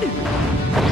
何?